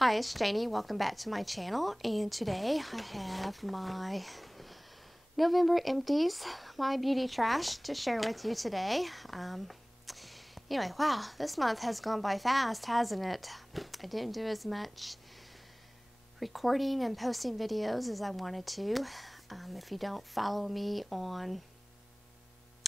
Hi, it's Jannie. Welcome back to my channel. And today I have my November empties, my beauty trash to share with you today. Um, anyway, wow, this month has gone by fast, hasn't it? I didn't do as much recording and posting videos as I wanted to. Um, if you don't follow me on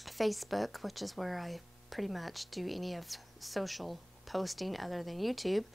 Facebook, which is where I pretty much do any of social posting other than YouTube,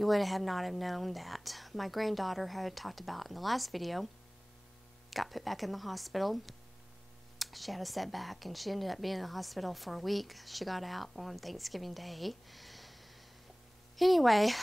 you would have not have known that my granddaughter had talked about in the last video got put back in the hospital. She had a setback and she ended up being in the hospital for a week. She got out on Thanksgiving Day. Anyway,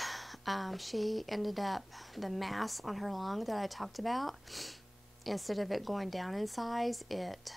um, she ended up, the mass on her lung that I talked about, instead of it going down in size, it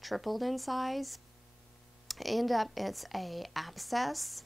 tripled in size. end up, it's a abscess.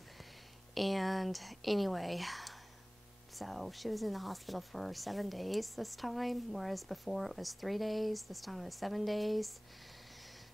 And anyway, so she was in the hospital for seven days this time, whereas before it was three days. This time it was seven days.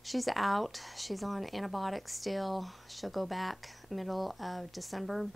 She's out. She's on antibiotics still. She'll go back middle of December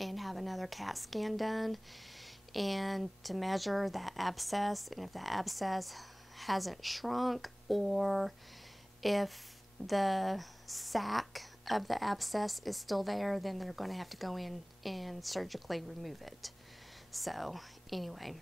and have another CAT scan done and to measure that abscess and if that abscess hasn't shrunk or if the sac of the abscess is still there, then they're going to have to go in and surgically remove it. So anyway,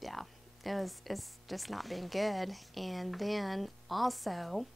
yeah, it was it's just not been good. And then also,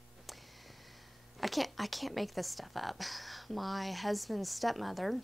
I can't I can't make this stuff up. My husband's stepmother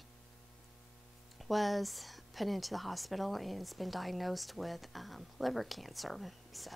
was put into the hospital and has been diagnosed with um, liver cancer. So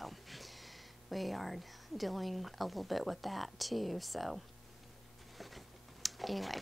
we are dealing a little bit with that too. So Anyway,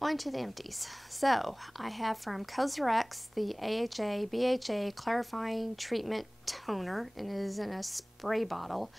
on to the empties. So I have from Cosrx the AHA BHA Clarifying Treatment Toner and it is in a spray bottle.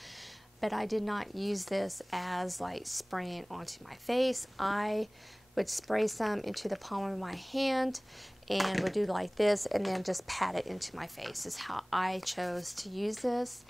But I did not use this as like spraying onto my face. I would spray some into the palm of my hand and would do like this and then just pat it into my face is how I chose to use this.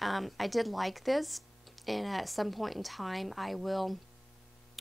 Um, I did like this and at some point in time I will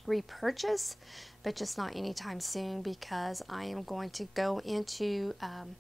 repurchase, but just not anytime soon because I am going to go into um,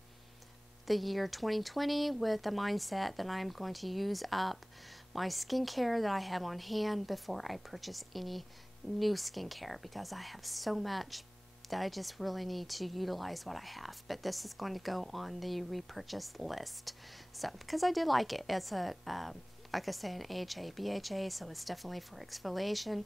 the year 2020 with the mindset that I'm going to use up my skincare that I have on hand before I purchase any new skincare because I have so much that I just really need to utilize what I have. But this is going to go on the repurchase list. So, because I did like it. It's a um, like I say, an AHA, BHA, so it's definitely for exfoliation.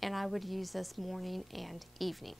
And I would use this morning and evening.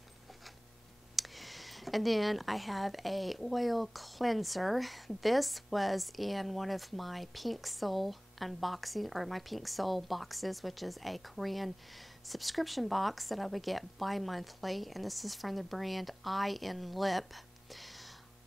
And then I have a oil cleanser. This was in one of my Pink Soul unboxing, or my Pink Soul boxes, which is a Korean subscription box that I would get bi-monthly. And this is from the brand Eyenlip.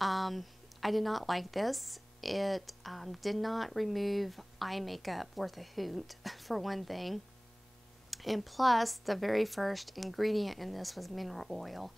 Um, I did not like this. It um, did not remove eye makeup worth a hoot, for one thing. And plus, the very first ingredient in this was mineral oil.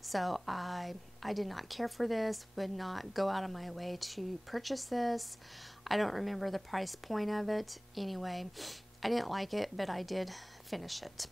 So I, I did not care for this, would not go out of my way to purchase this. I don't remember the price point of it. Anyway, I didn't like it, but I did finish it.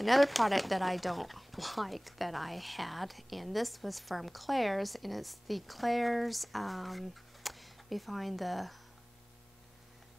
Another product that I don't like that I had, and this was from Klairs, and it's the Klairs, um, we find the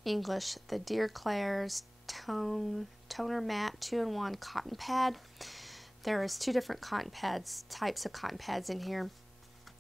English, the Dear Klairs Tone, Toner Matte 2-in-1 Cotton Pad. There is two different cotton pads, types of cotton pads in here.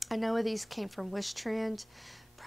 I know these came from Wishtrend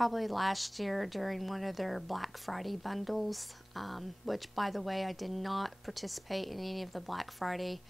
probably last year during one of their Black Friday bundles, um, which by the way, I did not participate in any of the Black Friday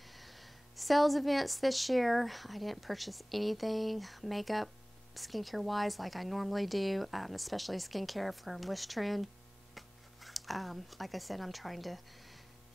sales events this year. I didn't purchase anything makeup skincare wise like I normally do, um, especially skincare from Wishtrend. Um, like I said, I'm trying to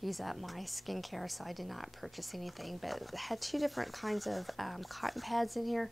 use up my skincare, so I did not purchase anything, but it had two different kinds of um, cotton pads in here.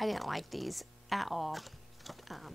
I didn't like these at all. Um,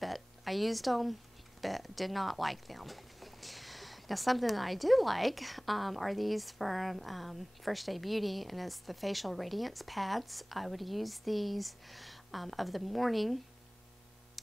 but I used them, but did not like them. Now something that I do like um, are these from um, First Aid Beauty and it's the Facial Radiance Pads. I would use these um, of the morning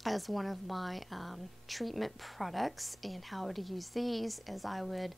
as one of my um, treatment products and how I would use these is I would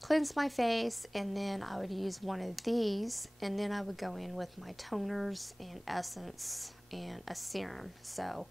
cleanse my face and then I would use one of these and then I would go in with my toners and essence and a serum. So,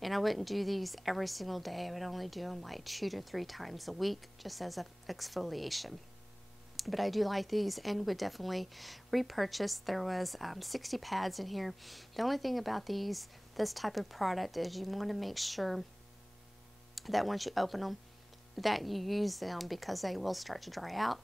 and I wouldn't do these every single day. I would only do them like two to three times a week just as a exfoliation. But I do like these and would definitely repurchase. There was um, 60 pads in here. The only thing about these, this type of product is you want to make sure that once you open them, that you use them because they will start to dry out.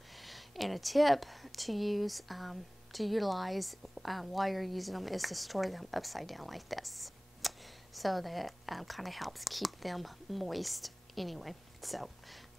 And a tip to use, um, to utilize um, while you're using them is to store them upside down like this. So that um, kind of helps keep them moist anyway. So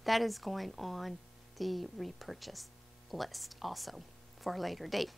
that is going on the repurchase list also for a later date.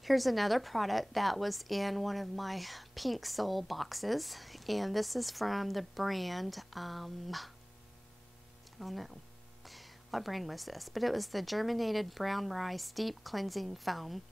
Here's another product that was in one of my Pink Soul boxes and this is from the brand, um, I don't know, what brand was this? But it was the Germinated Brown Rice Deep Cleansing Foam.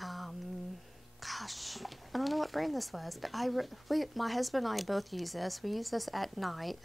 Um, gosh, I don't know what brand this was, but I, we, my husband and I both use this. We use this at night,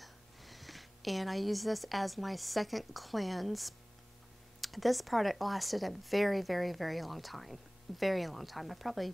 and I use this as my second cleanse. This product lasted a very, very, very long time. Very long time. I probably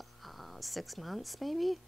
uh, six months, maybe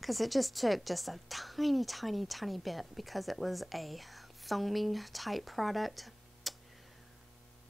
because it just took just a tiny, tiny, tiny bit because it was a foaming type product.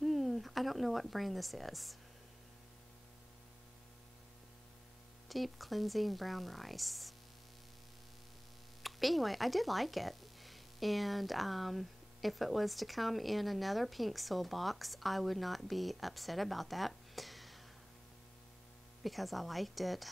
Hmm, I don't know what brand this is. Deep Cleansing Brown Rice. But anyway, I did like it. And um, if it was to come in another Pink Soul box, I would not be upset about that because I liked it.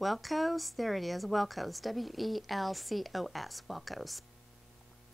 Welcos, there it is, Welcos, W-E-L-C-O-S, Welcos.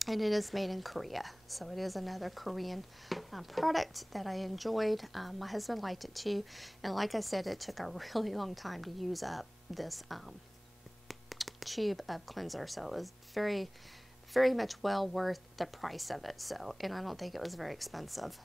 And it is made in Korea, so it is another Korean um, product that I enjoyed. Um, my husband liked it too, and like I said, it took a really long time to use up this um, tube of cleanser, so it was very, very much well worth the price of it. So, and I don't think it was very expensive,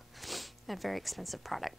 a very expensive product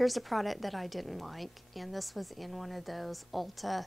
here's a product that I didn't like, and this was in one of those Ulta,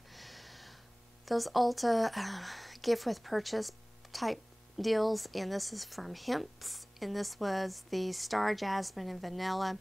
those Ulta uh, gift with purchase type deals, and this is from Hempz, and this was the Star Jasmine and Vanilla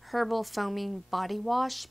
Herbal Foaming Body Wash.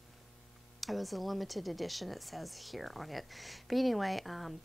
It was a limited edition, it says here on it. But anyway, um,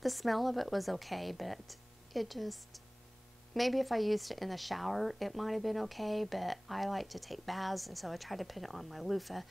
the smell of it was okay, but it just Maybe if I used it in the shower, it might have been okay, but I like to take baths, and so I tried to put it on my loofah.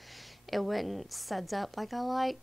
It wouldn't suds up like I like.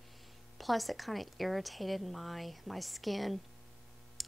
Plus, it kind of irritated my, my skin.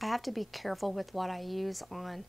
I have to be careful with what I use on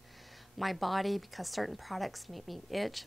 my body because certain products make me itch,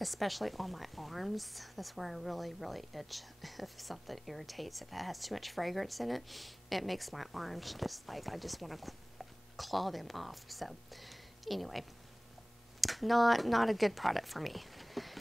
especially on my arms. That's where I really, really itch if something irritates. If it has too much fragrance in it, it makes my arms just like I just want to claw them off. So anyway, not, not a good product for me.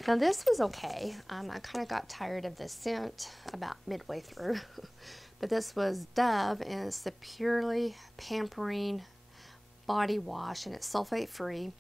Now this was okay. Um, I kind of got tired of the scent about midway through. but this was Dove and it's the Purely Pampering Body Wash and it's sulfate free.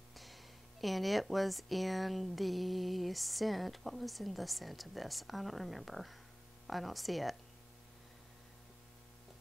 And it was in the scent. What was in the scent of this? I don't remember. I don't see it.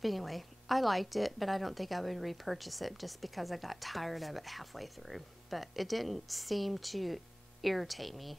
But anyway, I liked it, but I don't think I would repurchase it just because I got tired of it halfway through. But it didn't seem to irritate me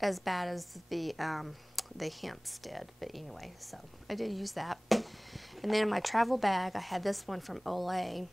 as bad as the um, the Hempz did. But anyway, so I did use that. And then in my travel bag, I had this one from Olay.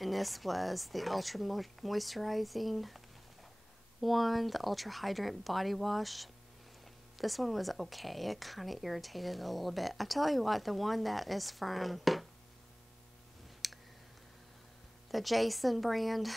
And this was the Ultra Moisturizing one, the Ultra Hydrant Body Wash. This one was okay. It kind of irritated a little bit. I'll tell you what, the one that is from the Jason brand,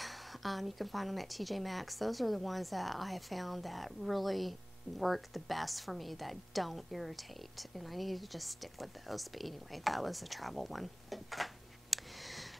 um, you can find them at TJ Maxx. Those are the ones that I have found that really work the best for me that don't irritate. And I need to just stick with those. But anyway, that was a travel one.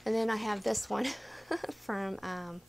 And then I have this one from um,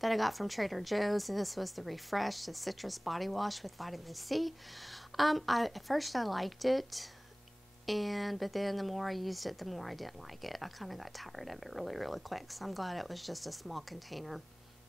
that I got from Trader Joe's, and this was the Refresh, the Citrus Body Wash with Vitamin C. Um, I, at first I liked it, and but then the more I used it, the more I didn't like it. I kind of got tired of it really, really quick. So I'm glad it was just a small container.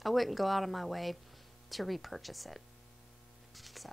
I wouldn't go out of my way to repurchase it. So,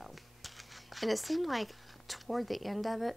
and it seemed like toward the end of it,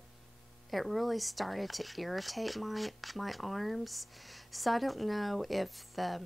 it really started to irritate my, my arms. So I don't know if the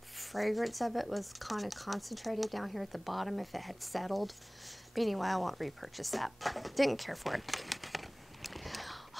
fragrance of it was kind of concentrated down here at the bottom, if it had settled. But anyway, I won't repurchase that. Didn't care for it.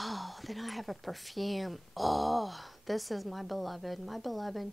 Oh, then I have a perfume. Oh, this is my beloved, my beloved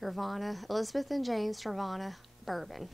Nirvana, Elizabeth and James Nirvana Bourbon.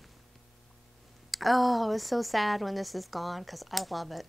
Oh, it's so sad when this is gone because I love it.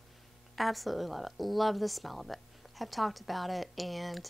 Absolutely love it. Love the smell of it. Have talked about it and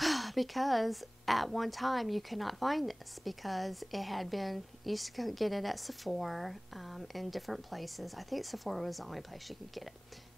because at one time you could not find this because it had been used to get it at Sephora um, in different places. I think Sephora was the only place you could get it.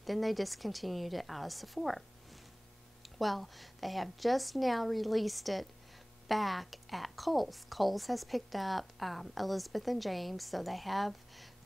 Then they discontinued it out of Sephora. Well, they have just now released it back at Kohl's. Kohl's has picked up um, Elizabeth and James, so they have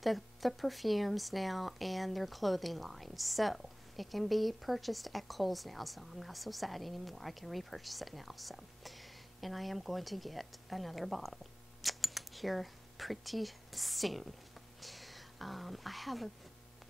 the, the perfumes now and their clothing line. So it can be purchased at Kohl's now, so I'm not so sad anymore. I can repurchase it now. So, and I am going to get another bottle here pretty soon. Um, I have a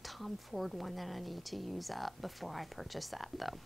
Tom Ford one that I need to use up before I purchase that though.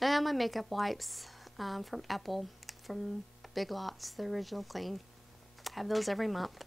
And my makeup wipes um, from Apple, from Big Lots, the original clean. Have those every month.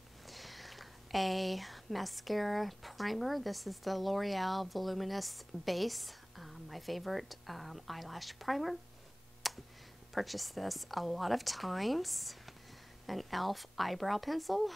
A mascara primer. This is the L'Oreal Voluminous Base, um, my favorite um, eyelash primer. Purchased this a lot of times. An e.l.f. eyebrow pencil.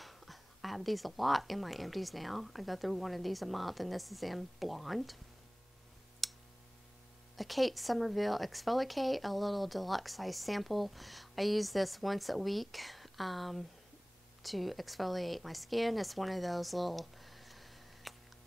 I have these a lot in my empties now. I go through one of these a month and this is in blonde. A Kate Somerville ExfoliKate, a little deluxe size sample. I use this once a week um, to exfoliate my skin. It's one of those little,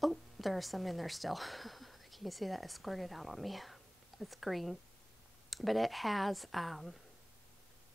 oh, there are some in there still. Can you see that? It squirted out on me. It's green. But it has um,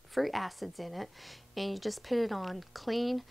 fruit acids in it. And you just put it on clean,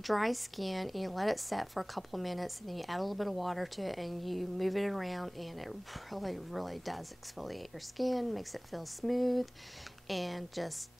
dry skin and you let it set for a couple of minutes and then you add a little bit of water to it and you move it around and it really really does exfoliate your skin makes it feel smooth and just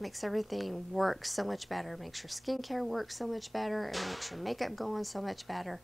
makes everything work so much better makes your skincare work so much better and makes your makeup go on so much better.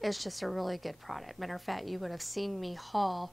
It's just a really good product. Matter of fact you would have seen me haul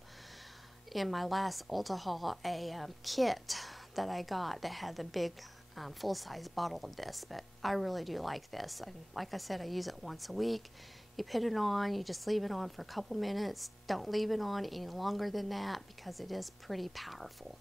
in my last Ulta haul a um, kit that I got that had the big um, full-size bottle of this, but I really do like this. And like I said, I use it once a week. You put it on, you just leave it on for a couple minutes. Don't leave it on any longer than that because it is pretty powerful.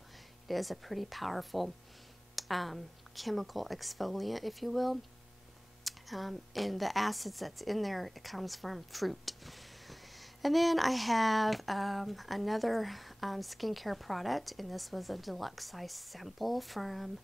It is a pretty powerful um, chemical exfoliant, if you will. Um, and the acids that's in there, it comes from fruit. And then I have um, another um, skincare product, and this was a deluxe size sample from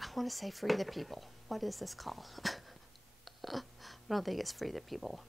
I want to say Free the People. What is this called? I don't think it's Free the People.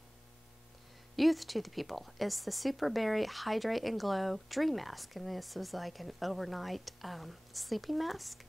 Youth to the People. It's the Super Berry Hydrate and Glow Dream Mask. And this was like an overnight um, sleeping mask.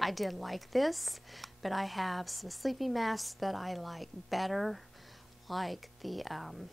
I did like this, but I have some sleeping masks that I like better, like the um,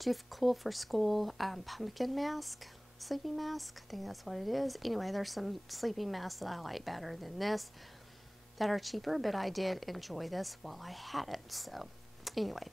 Too Cool for School um, Pumpkin Mask sleeping mask. I think that's what it is. Anyway, there's some sleeping masks that I like better than this that are cheaper, but I did enjoy this while I had it. So anyway,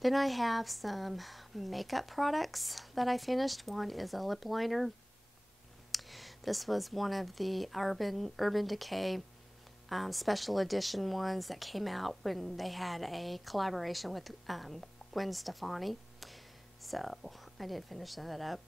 then I have some makeup products that I finished. One is a lip liner. This was one of the Urban, Urban Decay um, special edition ones that came out when they had a collaboration with um, Gwen Stefani. So I did finish that up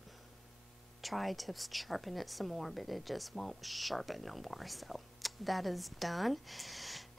tried to sharpen it some more, but it just won't sharpen no more. So that is done.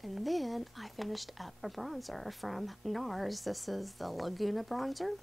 And then I finished up a bronzer from NARS. This is the Laguna bronzer.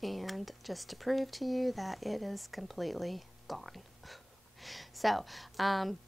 And just to prove to you that it is completely gone. so, um,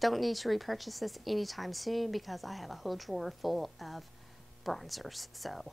don't need to repurchase this anytime soon because I have a whole drawer full of bronzers. So,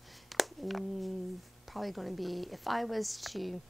mm, probably going to be, if I was to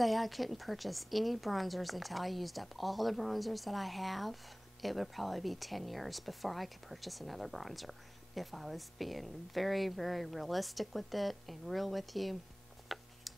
say I couldn't purchase any bronzers until I used up all the bronzers that I have, it would probably be 10 years before I could purchase another bronzer. If I was being very, very realistic with it and real with you,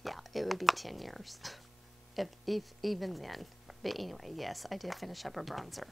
yeah, it would be 10 years, if, if even then. But anyway, yes, I did finish up a bronzer.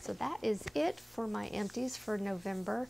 So that is it for my empties for November.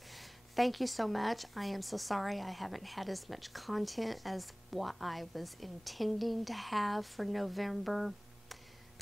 Thank you so much. I am so sorry I haven't had as much content as what I was intending to have for November,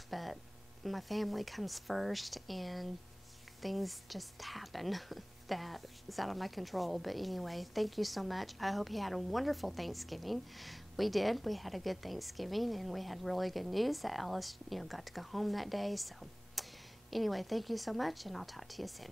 but my family comes first and things just happen that is out of my control. But anyway, thank you so much. I hope you had a wonderful Thanksgiving. We did. We had a good Thanksgiving and we had really good news that Ellis, you know, got to go home that day. So anyway, thank you so much and I'll talk to you soon.